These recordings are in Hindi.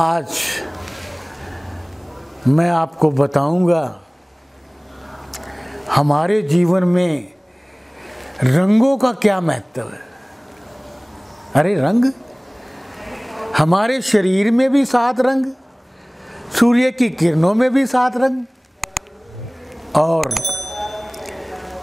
आज मैं आपको बताऊँगा, हमारे जीवन में रंगों का क्या महत्व है? अरे रंग? हमारे शरीर में भी सात रंग, सूर्य की किरणों में भी सात रंग, और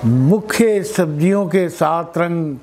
मुख्य सब्जियों के सात रंग,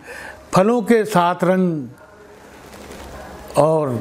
फलों के सात रंग, और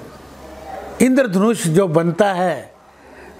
इंद्रधनुष जो बनता है,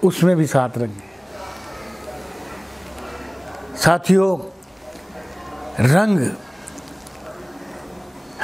उसमें भी सात रंग हैं। साथियों, रंग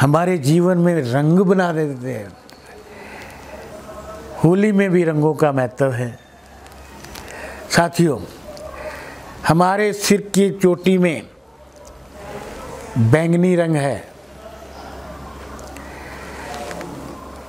हमारे जीवन में रंग बना देते हैं। होली में भी रंगों का महत्व है। साथियों, हमारे सिर की चोटी में बैंगनी रंग है।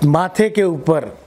माथे के ऊपर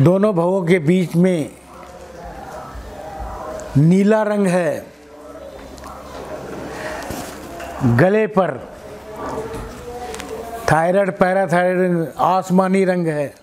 दोनों भवों के बीच में नीला रंग है। गले पर थायराइड, पैराथायराइड, आसमानी रंग है।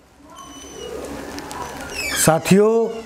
साथियों,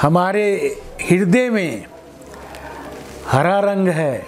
हमारे हृदय में हरा रंग है।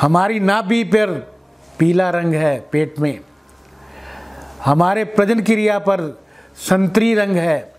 हमारी नाभि पर पीला रंग है, पेट में। हमारे प्रजन क्रिया पर संतरी रंग है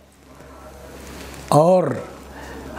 और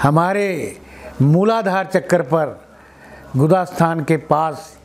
हमारे मूलाधार चक्कर पर गुदास्थान के पास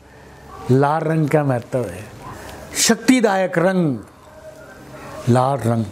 लाल रंग का महत्व है। शक्तिदायक रंग, लाल रंग।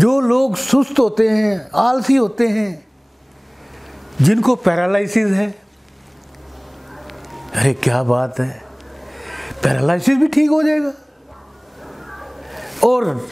जो लोग सुस्त होते हैं, आलसी होते हैं, जिनको पैरालिसिस है, अरे क्या बात है। पैरालिसिस भी ठीक हो जाएगा। और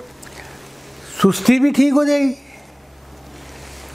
सुस्ती भी ठीक हो जाएगी।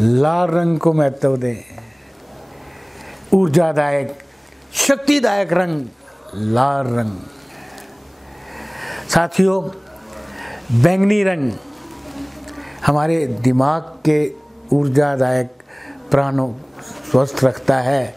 लाल रंग को महत्व दें। ऊर्जादायक, शक्तिदायक रंग, लाल रंग। साथियों, बैंगनी रंग हमारे दिमाग के ऊर्जादायक प्राणों स्वस्थ रखता है।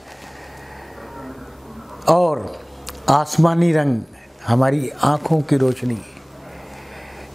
और आसमानी रंग हमारी आँखों की रोशनी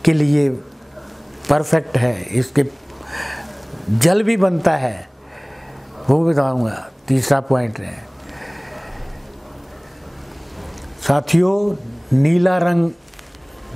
के लिए परफेक्ट है। इसके जल भी बनता है। वो बताऊँगा, तीसरा पॉइंट है। साथियों, नीला रंग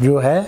जो है,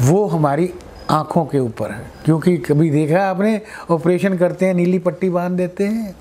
वो हमारी आँखों के ऊपर है। क्योंकि कभी देखा है आपने ऑपरेशन करते हैं, नीली पट्टी बाँध देते हैं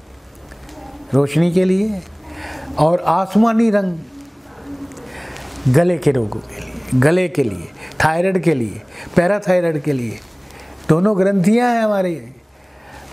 रोशनी के लिए, और आसमानी रंग गले के रोगों के लिए, गले के लिए, थायराइड के लिए, पैराथायराइड के लिए। दोनों ग्रंथियाँ हैं हमारे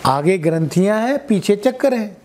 आगे ग्रंथियाँ हैं, पीछे चक्कर हैं।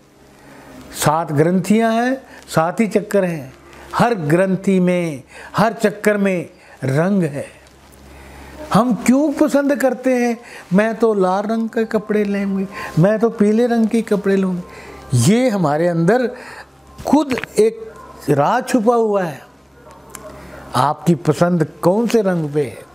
सात ग्रंथियाँ हैं, सात ही चक्कर हैं। हर ग्रंथि में, हर चक्कर में रंग है। हम क्यों पसंद करते हैं? मैं तो लाल रंग के कपड़े लेंगे, मैं तो पीले रंग के कपड़े लूँगी। ये हमारे अंदर खुद एक राज छुपा हुआ है। आपकी पसंद कौन से रंग पे है?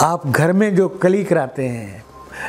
आप घर में जो कली कराते हैं,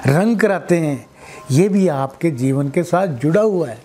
रंग कराते हैं, ये भी आपके जीवन के साथ जुड़ा हुआ है।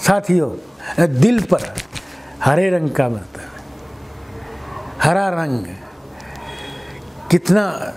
साथियों, दिल पर हरे रंग का मतलब हरा रंग कितना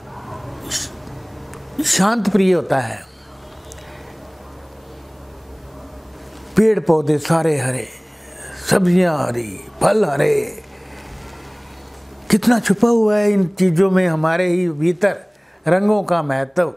शांत प्रिय होता है। पेड़ पौधे सारे हरे, सब्ज़ियाँ हरी, फल हरे कितना छुपा हुआ है इन चीज़ों में हमारे ही भीतर रंगों का महत्व।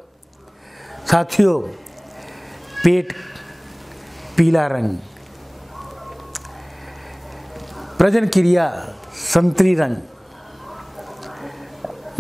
साथियों, पेट पीला रंग, प्रजन क्रिया संतरी रंग,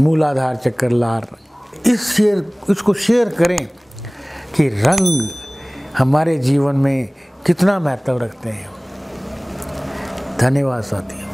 मूलाधार चक्कर लाल रंग। इस शेयर इसको शेयर करें कि रंग हमारे जीवन में कितना महत्व रखते हैं। धन्यवाद साथियों।